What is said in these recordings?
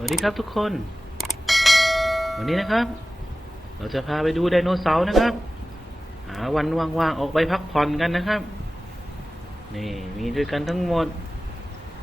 สวัสดีครับทุกคน วันนี้นะครับ เราจะพาไปดูไดโนเสาร์นะครับ หาวันว่างๆออกไปพักผ่อนกันนะครับ นี่มีด้วยกันทั้งหมด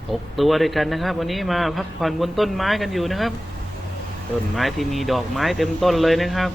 หกตัวด้วยกันนะครับ วันนี้มาพักผ่อนบนต้นไม้กันอยู่นะครับ ต้นไม้ที่มีดอกไม้เต็มต้นเลยนะครับ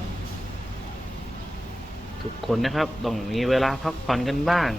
ทุกคนนะครับต้องมีเวลาพักผ่อนกันบ้าง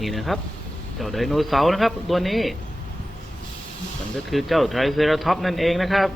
นี่นะครับ เจ้าไดโนเสาร์นะครับ ตัวนี้ มันก็คือเจ้าไทรเซราท็อปนั่นเองนะครับ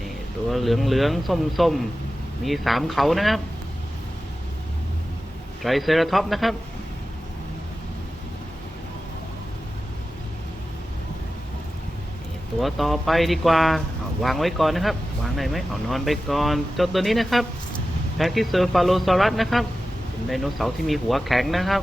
นี่ตัวเหลืองเหลืองส้มส้มๆมีสามเขานะครับ ไทรเซราท็อปนะครับนี่ตัวต่อไปดีกว่าาวางไว้ก่อนนะครับ วางได้ไหมเอานอนไปก่อน เจ้าตัวนี้นะครับแพคกิเซอร์ฟาโลซอรัสนะครับเป็นไดโนเสาร์ที่มีหัวแข็งนะครับ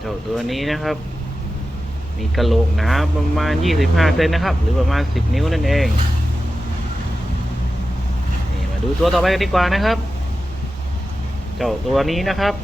เจ้าตัวนี้นะครับ มีกระโหลกหนาประมาณ 25 เซนนะครับ หรือประมาณ 10 นิ้วนั่นเองนี่มาดูตัวต่อไปกันดีกว่านะครับ เจ้าตัวนี้นะครับ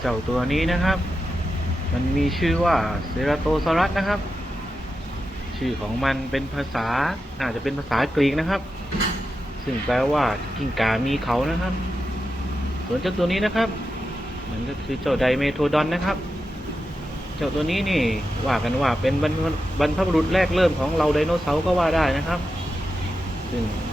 เจ้าตัวนี้นะครับ มันมีชื่อว่าเซราโตซอรัสนะครับ ชื่อของมันเป็นภาษาอาจจะเป็นภาษากรีกนะครับ ซึ่งแปลว่ากิ้งก่ามีเขานะครับ ส่วนเจ้าตัวนี้นะครับ มันก็คือเจ้าไดเมโทดอนนะครับ เจ้าตัวนี้นี่ว่ากันว่าเป็นบรรพบุรุษแรกเริ่มของเราไดโนเสาร์ก็ว่าได้นะครับ ซึ่ง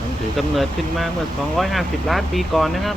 มันถือกำเนิดขึ้นมาเมื่อ 250 ล้านปีก่อนนะครับ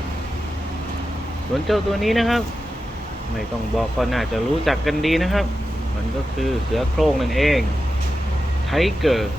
ส่วนเจ้าตัวนี้นะครับ ไม่ต้องบอกก็น่าจะรู้จักกันดีนะครับ มันก็คือเสือโคร่งนั่นเองไทเกอร์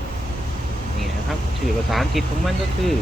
นี่นะครับชื่อภาษาอังกฤษของมันก็คือ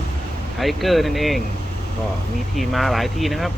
ไทเกอร์นั่นเอง ก็มีที่มาหลายที่นะครับ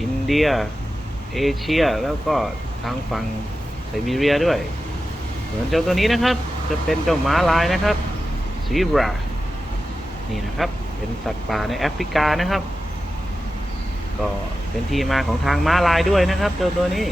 อินเดีย เอเชีย แล้วก็ทางฝั่งไซบีเรียด้วย เหมือนเจ้าตัวนี้นะครับ จะเป็นเจ้าม้าลายนะครับซีบรานี่นะครับ เป็นสัตว์ป่าในแอฟริกานะครับ ก็เป็นที่มาของทางม้าลายด้วยนะครับ เจ้าตัวนี้